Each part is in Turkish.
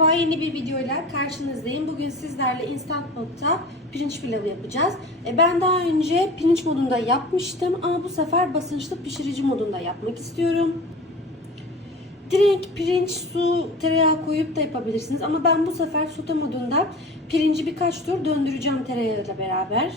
Merhaba, yeni bir videoyla karşınızdayım. Bugün sizlerle Instant Pot'ta pirinç pilavı yapacağız. E, Ben daha önce pirinç modunda yapmıştım ama bu sefer basınçlı pişirici modunda yapmak istiyorum. Direkt pirinç, su, tereyağı koyup da yapabilirsiniz ama ben bu sefer sote modunda pirinci birkaç tur döndüreceğim tereyağıyla beraber.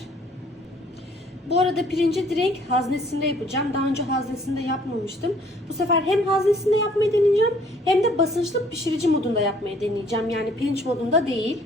Bu arada pirinci direkt haznesinde yapacağım. Daha önce haznesinde yapmamıştım. Bu sefer hem haznesinde yapmayı deneyeceğim hem de basınçlı pişirici modunda yapmayı deneyeceğim. Yani pirinç modunda değil.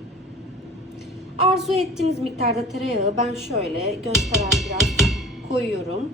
Arzu ettiğiniz miktarda tereyağı ben şöyle kararı biraz koyuyorum.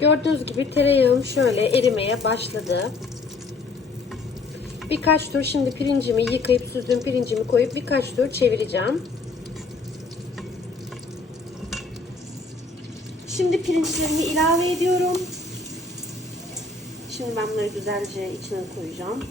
Gördüğünüz gibi tereyağım şöyle erimeye başladı. Birkaç tur şimdi pirincimi yıkayıp süzdüğüm pirincimi koyup birkaç tur çevireceğim. Şimdi pirinçlerimi ilave ediyorum. Şimdi ben bunları güzelce içine koyacağım.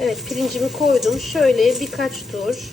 Evet pirincimi koydum. Şöyle birkaç tur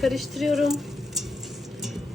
karıştırıyorum.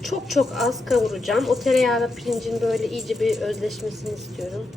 Çok çok az kavuracağım. O tereyağıyla pirincin böyle iyice bir özleşmesini istiyorum.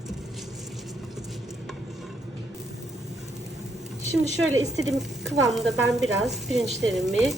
Şimdi şöyle istediğim kıvamda ben biraz pirinçlerimi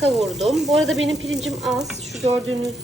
kavurdum. Bu arada benim pirincim az. Şu gördüğünüz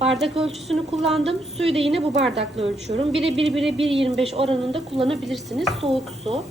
bardak ölçüsünü kullandım. Suyu da yine bu bardakla ölçüyorum. 1'e 1 1'e 1.25 oranında kullanabilirsiniz. Soğuk su.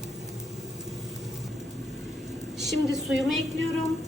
Şimdi suyumu ekliyorum.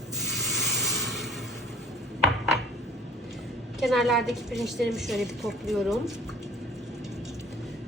Kenarlardaki pirinçlerimi şöyle bir topluyorum.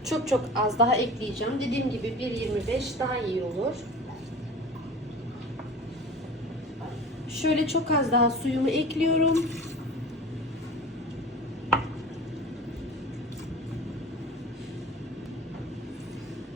Çok çok az daha ekleyeceğim. Dediğim gibi 1.25 daha iyi olur. Şöyle çok az daha suyumu ekliyorum.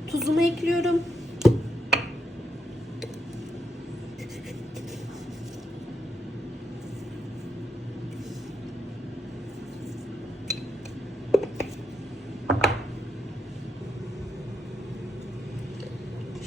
Tuzumu ekliyorum.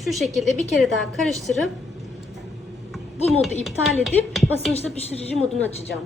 Şu şekilde bir kere daha karıştırıp bu modu iptal edip basınçlı pişirici modunu açacağım.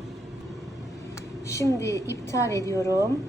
Şimdi iptal ediyorum.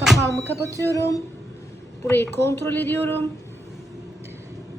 Kapağımı kapatıyorum. Burayı kontrol ediyorum.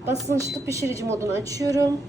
Basınçlı pişirici modunu açıyorum.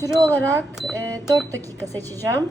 Süre olarak e, 4 dakika seçeceğim.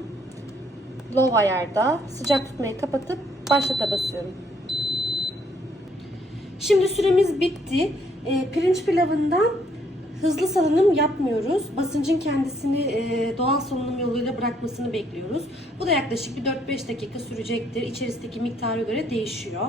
Low ayarda sıcak tutmayı kapatıp başlata basıyorum. Şimdi süremiz bitti. E, pirinç pilavından hızlı salınım yapmıyoruz. Basıncın kendisini e, doğal solunum yoluyla bırakmasını bekliyoruz. Bu da yaklaşık bir 4-5 dakika sürecektir. İçerisindeki miktara göre değişiyor.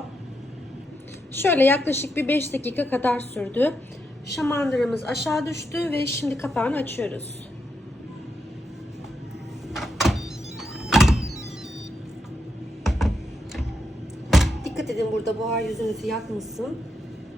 Şöyle yaklaşık bir 5 dakika kadar sürdü. Şamandıramız aşağı düştü ve şimdi kapağını açıyoruz. Dikkat edin burada buhar yüzünüzü yakmasın.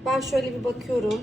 Ben şöyle bir bakıyorum.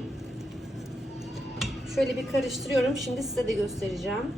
Şöyle bir karıştırıyorum. Şimdi size de göstereceğim.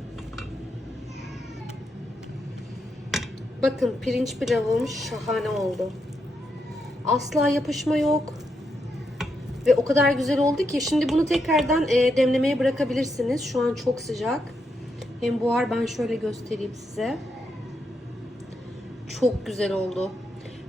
Bakın pirinç pilavım şahane oldu. Asla yapışma yok. Ve o kadar güzel oldu ki şimdi bunu tekrardan e, demlemeye bırakabilirsiniz. Şu an çok sıcak. Hem buhar ben şöyle göstereyim size. Çok güzel oldu.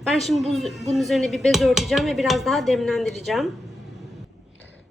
Ben şimdi bu, bunun üzerine bir bez örteceğim ve biraz daha demlendireceğim.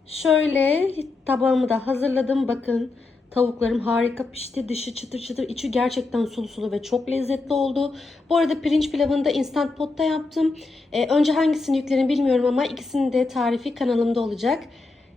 Şöyle tabağımı da hazırladım. Bakın tavuklarım harika pişti. Dışı çıtır çıtır, içi gerçekten sulu sulu ve çok lezzetli oldu. Bu arada pirinç pilavını da instant potta yaptım. Ee, önce hangisini yüklerim bilmiyorum ama ikisinin de tarifi kanalımda olacak.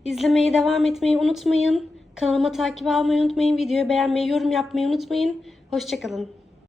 İzlemeye devam etmeyi unutmayın. Kanalıma takip almayı unutmayın. Videoyu beğenmeyi, yorum yapmayı unutmayın. Hoşçakalın.